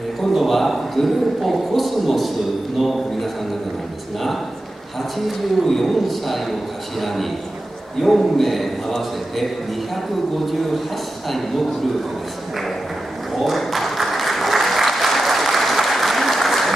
今度はグループコスモスの皆さん方なんですが84歳を頭に4名合わせて258歳のグループです。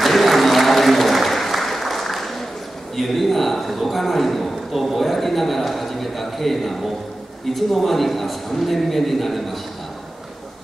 目が回るの指が届かないのとぼやきながら始めたケーナもいつの間にか3年目になりました。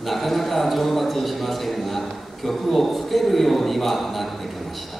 なかなか上達しませんが曲を吹けるようにはなってきました。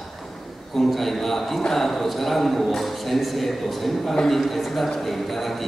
今回はギターとチャランゴを先生と先輩に手伝っていただき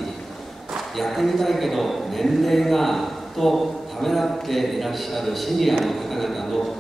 やってみたいけど年齢がとためらっていらっしゃるシニアの方々の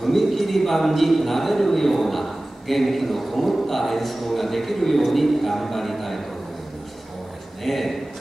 踏切板になれるような元気のこもった演奏ができるように頑張りたいと思います。そうですね、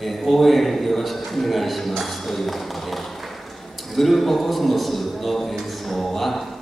え応援よろしくお願いします。ということで。グループコスモスの演奏は、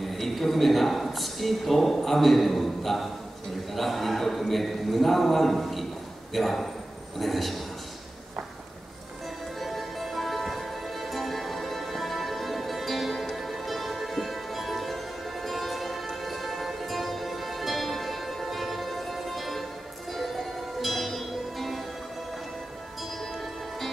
え1曲目が「月と雨の歌」それから2曲目「胸湾記」ではお願いします「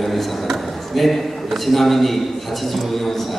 という4人さんだったんですね。ちなみに84歳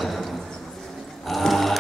ああ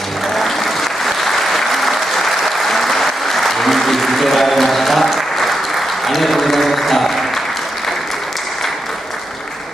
元気づけられました。ありがとうございました。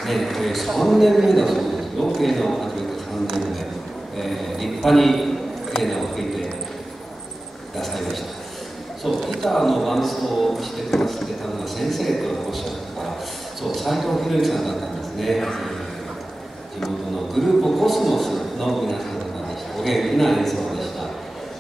ねえー、3年目だそうです。よ慶ナを始めて3年目、えー、立派に慶ナを吹いてくださいました。そうギターの伴奏をしてくださってたのが先生とおっしゃったからそう斉藤博之さんだったんです。ね、えー、地元のグループコスモスの皆様でした。お元気な演奏でした。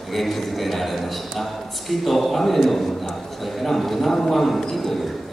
元気づけられました。月と雨の歌。それから無難ワンキという。